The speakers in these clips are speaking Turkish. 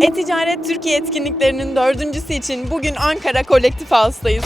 E-Ticaret Türkiye etkinliklerinin dördüncüsü için bugün Ankara Kolektif House'dayız.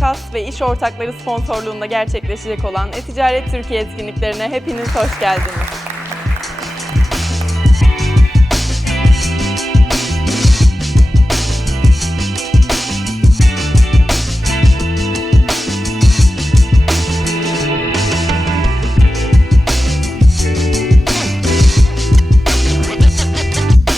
KAS ve iş ortakları sponsorluğunda gerçekleşecek olan E-Ticaret Türkiye etkinliklerine hepiniz hoş geldiniz.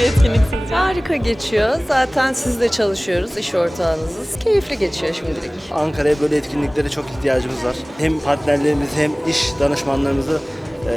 Geçiyor etkinlik sizce? Harika geçiyor. Zaten sizle çalışıyoruz, iş ortağınızız. Keyifli geçiyor şimdilik. Ankara'ya böyle etkinliklere çok ihtiyacımız var. Hem partnerlerimiz hem iş danışmanlarımızı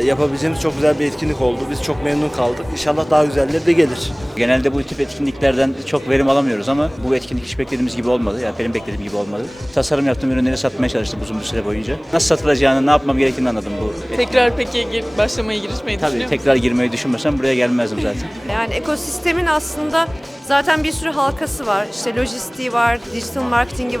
yapabileceğimiz çok güzel bir etkinlik oldu. Biz çok memnun kaldık. İnşallah daha güzelleri de gelir. Genelde bu tip etkinliklerden çok verim alamıyoruz ama bu etkinlik hiç beklediğimiz gibi olmadı. Yani benim beklediğim gibi olmadı. Tasarım yaptığım ürünleri satmaya çalıştım uzun bir süre boyunca. Nasıl satılacağını, ne yapmam gerektiğini anladım bu. Tekrar peki gir, başlamaya girişmeyi Tabii düşünüyor musunuz? tekrar girmeyi düşünmesem buraya gelmezdim zaten. Yani ekosistemin aslında zaten bir sürü halkası var. İşte lojistiği var, dijital marketingi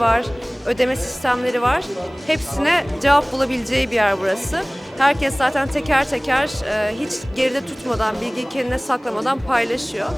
var, ödeme sistemleri var. Hepsine cevap bulabileceği bir yer burası. Herkes zaten teker teker e, hiç geride tutmadan, bilgiyi kendine saklamadan paylaşıyor.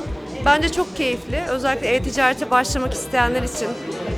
Bence çok keyifli. Özellikle e-ticarete başlamak isteyenler için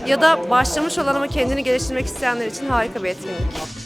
ya da başlamış olan ama kendini geliştirmek isteyenler için harika bir etkinlik.